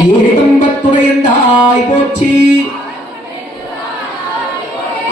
ஏத்தம்பத்துறையந்தாய் போற்றி.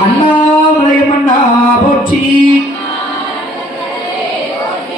அண்ணாமலையம்மண்ணா போற்றி.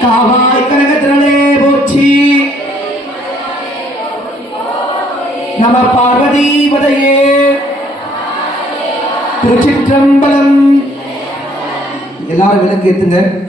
காவாய் கனகத்திரளே போற்றி. நம பார்வதி வதையே திருச்சிற்றம்பலம். எல்லாரும் விளக்கு ஏத்துங்க.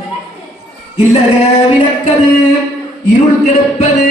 இல்லக விளக்கது இருள் கெடுப்பது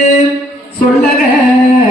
சொல்லக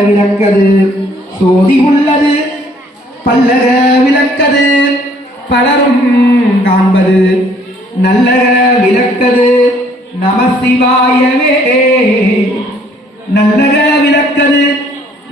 விளக்கது. சோதி உள்ளது. பல்லக விளக்கது. பலரும் காண்பது. நல்லக விளக்கது. நமசிவாயவே நல்லக விளக்கது.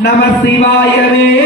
நமசிவாயவே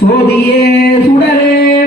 சோதியே சுடரே.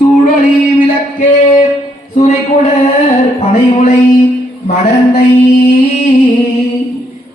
சூழலி விளக்கே. சுரைக்குடர் பனைமுலை மடந்தை.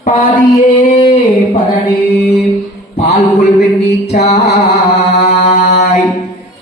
பாதியே பரணி. பால்குள் வெண்ணீச்சாய்.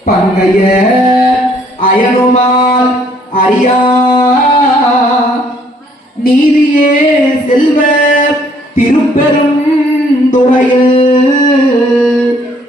பங்கைய அயனுமால் அறியா. நீதியே செல்வ திருப்பெரும் துறையில்.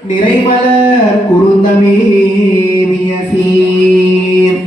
நிறைமலர் குருந்தமேவிய சீர்.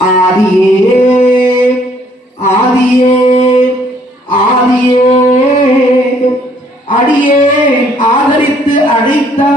ஆதியே ஆதியே ஆதியே. அடியே ஆதரித்து அழைத்தால்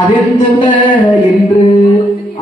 அதெந்துவ என்று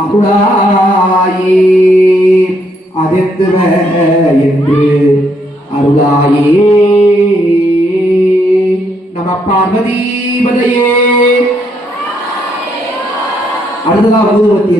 அருளாயே. அதெந்துவ என்று அருளாயே. நம பார்வதி அடுத்ததான் வந்து ஊதுவத்தி